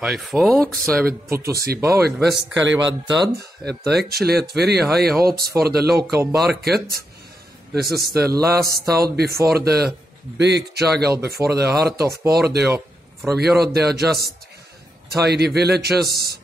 Hi folks, I'm in Putussibau in West Kalimantan and I actually had very high hopes for the local market. This is the last town before the big jungle, before the heart of Borneo. From here on there are just tiny villages,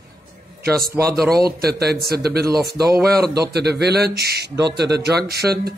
just one road that ends in the middle of nowhere, not in a village, not in a junction,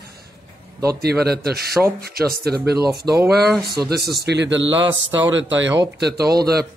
not even at the shop, just in the middle of nowhere. So this is really the last town and I hope that all the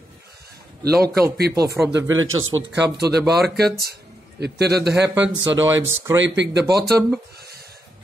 local people from the villages would come to the market. It didn't happen, so now I'm scraping the bottom.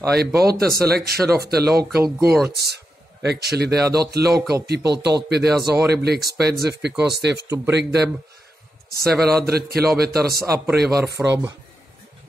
I bought a selection of the local gourds. Actually, they are not local. People told me they are horribly expensive because they have to bring them 700 kilometers upriver from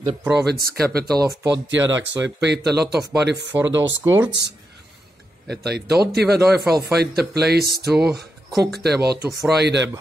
the province capital of Pontianak. So I paid a lot of money for those gourds. And I don't even know if I'll find a place to cook them or to fry them.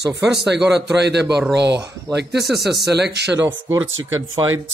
So first I gotta try them raw. Like this is a selection of gourds you can find,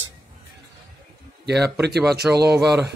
yeah, pretty much all over,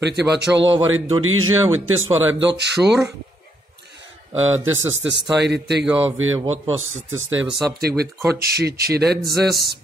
pretty much all over Indonesia. With this one I'm not sure. Uh, this is this tiny thing of, uh, what was this name, something with cochinchinensis.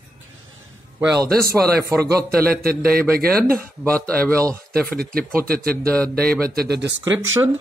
Well, this one I forgot the Latin name again, but I will definitely put it in the name and in the description.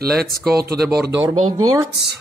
Let's go to the more normal gourds.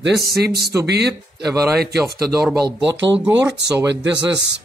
This seems to be a variety of the normal bottle gourd. So when this is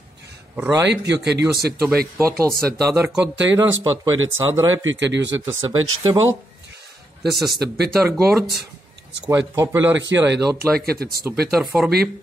ripe, you can use it to make bottles and other containers. But when it's unripe, you can use it as a vegetable. This is the bitter gourd. It's quite popular here. I don't like it. It's too bitter for me.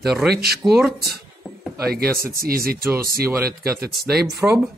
The ridge gourd. I guess it's easy to see where it got its name from.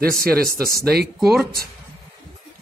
This here is the snake gourd.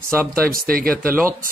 Sometimes they get a lot,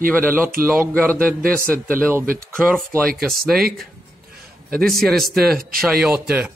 even a lot longer than this and a little bit curved like a snake. And this here is the chayote.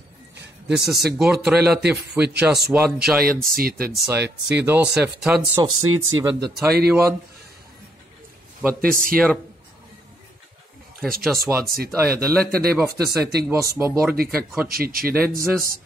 This is a gourd relative with just one giant seed inside. See, those have tons of seeds, even the tiny one. But this here has just one seed. Oh yeah, the Latin name of this I think was Momordica cochinensis.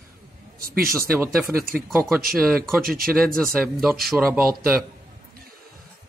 Species name was definitely cochinensis. Uh, I'm not sure about the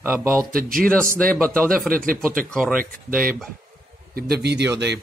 about the genus name, but I'll definitely put a correct name in the video name.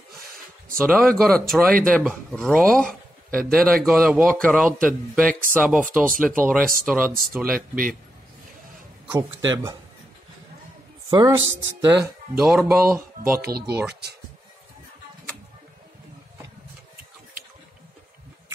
So now I gotta try them raw, and then I gotta walk around and beg some of those little restaurants to let me cook them. First, the normal bottle gourd.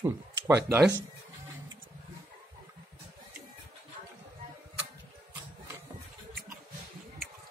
Hmm, quite nice.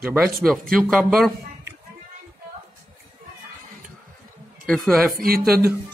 Reminds me of cucumber. If you have eaten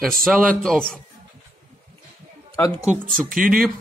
a salad of uncooked zucchini,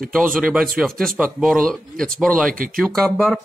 it also reminds me of this, but more it's more like a cucumber.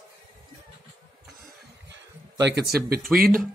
Like it's in between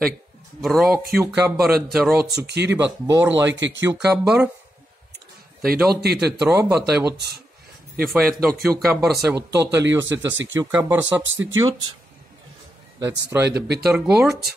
a raw cucumber and a raw zucchini, but more like a cucumber. They don't eat it raw, but I would if I had no cucumbers, I would totally use it as a cucumber substitute. Let's try the bitter gourd.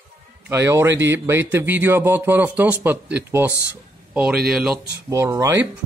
I already made a video about one of those, but it was already a lot more ripe.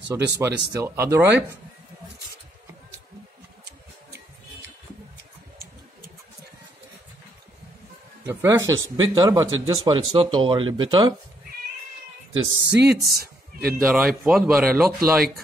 So this one is still unripe. The flesh is bitter, but in this one it's not overly bitter. The seeds in the ripe one were a lot like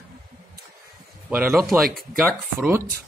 were a lot like gac fruit.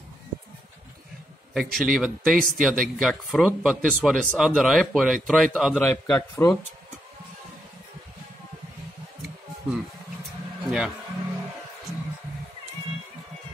Actually, even tastier than gac fruit, but this one is unripe. When I tried unripe gac fruit, hmm. yeah,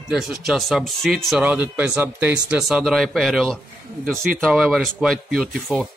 this is just some seed surrounded by some tasteless unripe aril. The seed, however, is quite beautiful.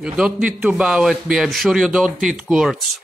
You don't need to bow at me. I'm sure you don't eat gourds.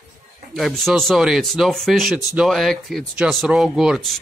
I'm so sorry. It's no fish, it's no egg, it's just raw gourds.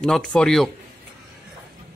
Not for you.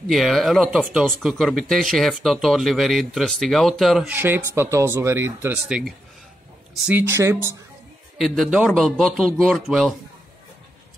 Yeah, a lot of those cucurbitaceae have not only very interesting outer shapes, but also very interesting seed shapes. In the normal bottle gourd, well,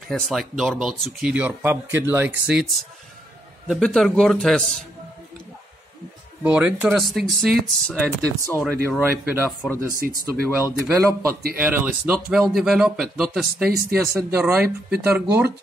has like normal zucchini or pumpkin-like seeds. The bitter gourd has more interesting seeds and it's already ripe enough for the seeds to be well developed but the aril is not well developed and not as tasty as in the ripe bitter gourd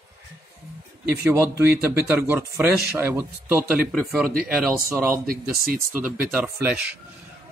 if you want to eat a bitter gourd fresh, I would totally prefer the aril surrounding the seeds to the bitter flesh.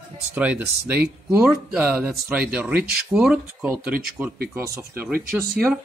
Let's try the snake gourd. Uh, let's try the ridge gourd, called ridge gourd because of the ridges here.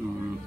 Mm.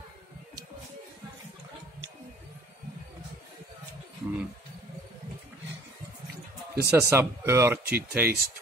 This has some earthy taste.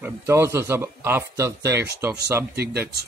And also some aftertaste of something that's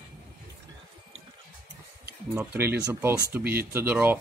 not really supposed to be eaten raw.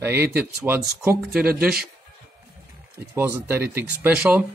I ate it once cooked in a dish. It wasn't anything special.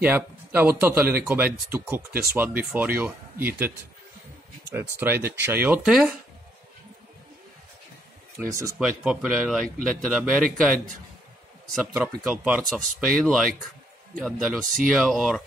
Yeah, I would totally recommend to cook this one before you eat it. Let's try the chayote. This is quite popular like Latin America and subtropical parts of Spain like Andalusia or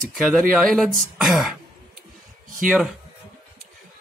the Canary Islands. Here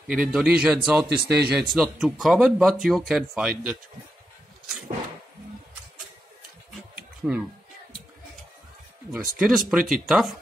in Indonesia and Southeast Asia, it's not too common, but you can find it. Hmm. The skin is pretty tough,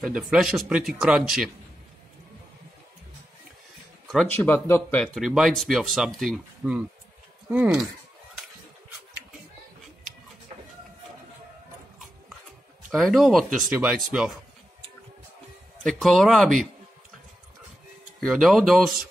and the flesh is pretty crunchy. Crunchy, but not bad. Reminds me of something. Hmm. Hmm. I know what this reminds me of. A kohlrabi. You know those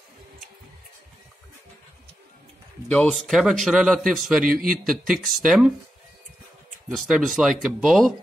those cabbage relatives where you eat the thick stem. The stem is like a ball,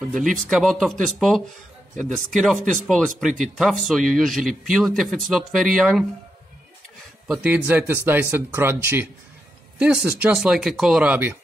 and the leaves come out of this ball. And the skin of this ball is pretty tough, so you usually peel it if it's not very young. But the inside is nice and crunchy. This is just like a kohlrabi.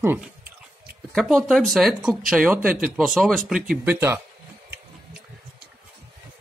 Hmm. A couple of times I had cooked chayote and it was always pretty bitter.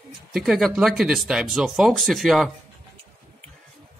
I think I got lucky this time. So folks, if you are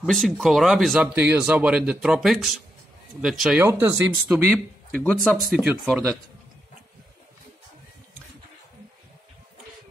missing kohlrabis up there somewhere in the tropics, the chayote seems to be a good substitute for that.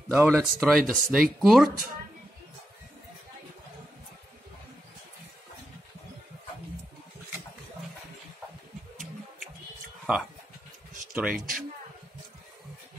Now let's try the snake gourd. Strange.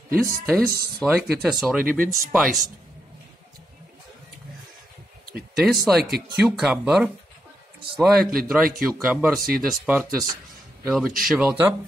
This tastes like it has already been spiced. It tastes like a cucumber, slightly dry cucumber. See, this part is a little bit shriveled up,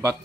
but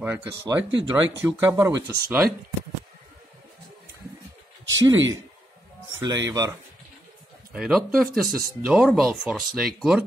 like a slightly dry cucumber with a slight chili flavor. I don't know if this is normal for snake gourd.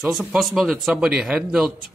It's also possible that somebody handled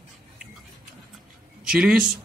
chilies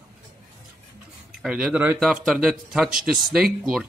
and then right after that touched the snake gourd.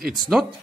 It's not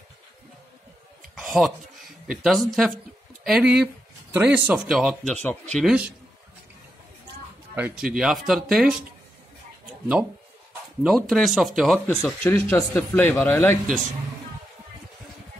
hot. It doesn't have any trace of the hotness of chilies. I see the aftertaste. No. No trace of the hotness of chilies, just the flavor. I like this.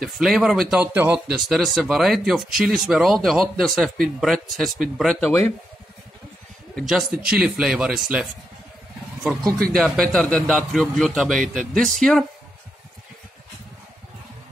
The flavor without the hotness. There is a variety of chilies where all the hotness have been bred, has been bred away. And just the chili flavor is left. For cooking they are better than natrium glutamate. And this here,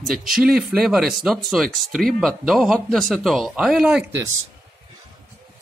the chili flavor is not so extreme, but no hotness at all. I like this.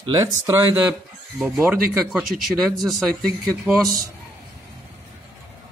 Let's try the Momordica cochinensis, I think it was.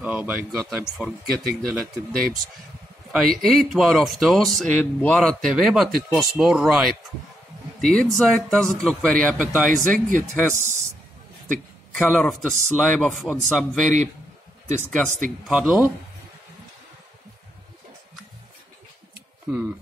Oh my god, I'm forgetting the Latin names. I ate one of those in Muara Teweh, but it was more ripe. The inside doesn't look very appetizing. It has the color of the slime of on some very disgusting puddle. Hmm.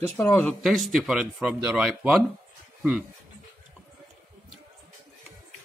This one also tastes different from the ripe one. Hmm.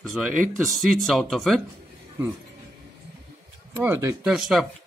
So I ate the seeds out of it. Hmm. Oh, they taste like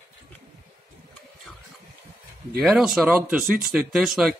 the arils around the seeds. They taste like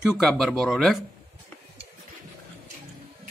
cucumber more or less.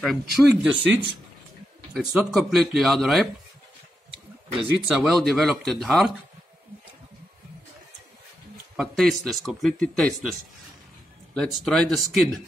I'm chewing the seeds. It's not completely unripe. The seeds are well developed and hard, but tasteless, completely tasteless. Let's try the skin.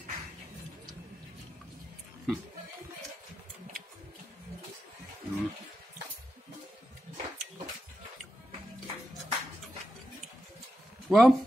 Well,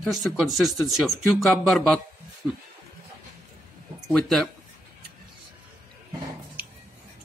just the consistency of cucumber, but with the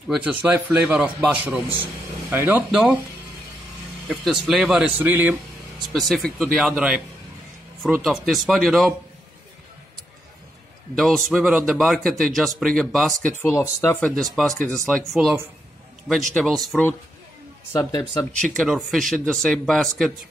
with a slight flavor of mushrooms. I don't know if this flavor is really specific to the unripe fruit of this one, you know. Those women on the market, they just bring a basket full of stuff, and this basket is like full of vegetables, fruit, sometimes some chicken or fish in the same basket.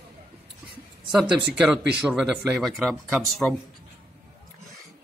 Sometimes you cannot be sure where the flavor comes from.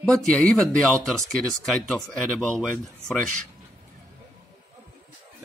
But yeah, even the outer skin is kind of edible when fresh.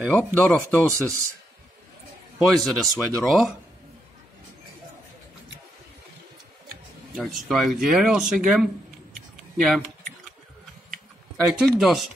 I hope none of those is poisonous when raw. Let's try the arils again. Yeah. I think those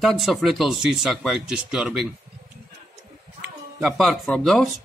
tons of little seeds are quite disturbing. Apart from those,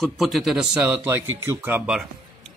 could put it in a salad like a cucumber.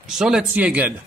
So let's see again.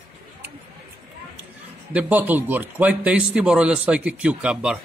The bottle gourd, quite tasty, more or less like a cucumber.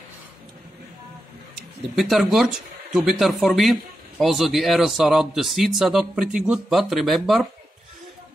The bitter gourd, too bitter for me. Also the arils around the seeds are not pretty good, but remember,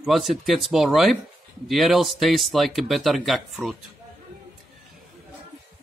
once it gets more ripe, the arils taste like a better gac fruit.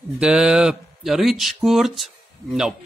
The ridge gourd, nope.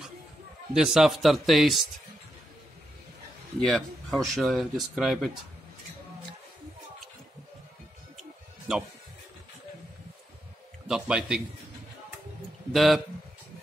This aftertaste, yeah, how shall I describe it? No. Not my thing. The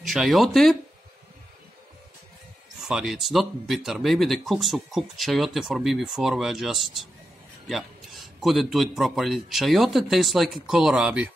chayote, funny, it's not bitter. Maybe the cooks who cooked chayote for me before were just, yeah, couldn't do it properly. Chayote tastes like a kohlrabi.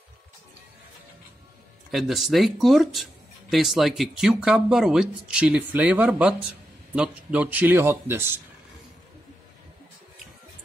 And the snake gourd tastes like a cucumber with chili flavor, but not no chili hotness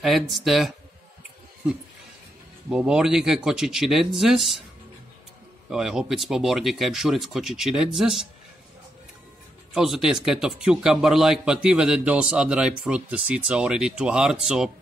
and the Momordica coccicinensis. Oh, I hope it's Momordica, I'm sure it's coccicinensis. Also tastes kind of cucumber-like, but even in those unripe fruit, the seeds are already too hard, so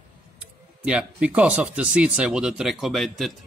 yeah, because of the seeds, I wouldn't recommend it.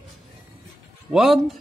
One,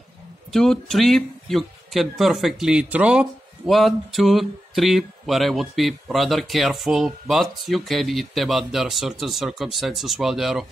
two, three, you can perfectly throw. One, two, three, where I would be rather careful, but you can eat them under certain circumstances while they are.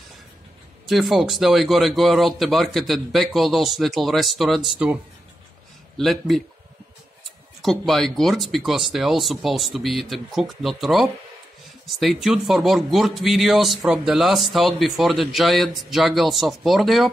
Okay, folks, now I gotta go around the market and beg all those little restaurants to let me cook my gourds because they are all supposed to be eaten cooked, not raw. Stay tuned for more gourd videos from the last town before the giant jungles of Borneo.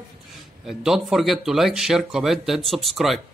And don't forget to like, share, comment, and subscribe.